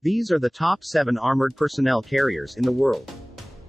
These are the top 7 armored personnel carriers in the world.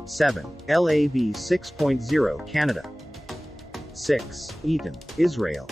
7. LAV 6.0 Canada. 6. Eitan, Israel.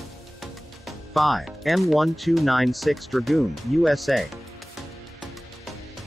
5. M1296 Dragoon, USA.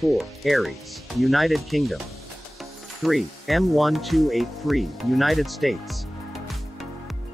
4. Ares, United Kingdom. 3. M1283, United States.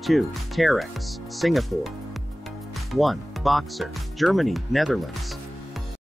2. Terrex, Singapore. 1. Boxer, Germany, Netherlands.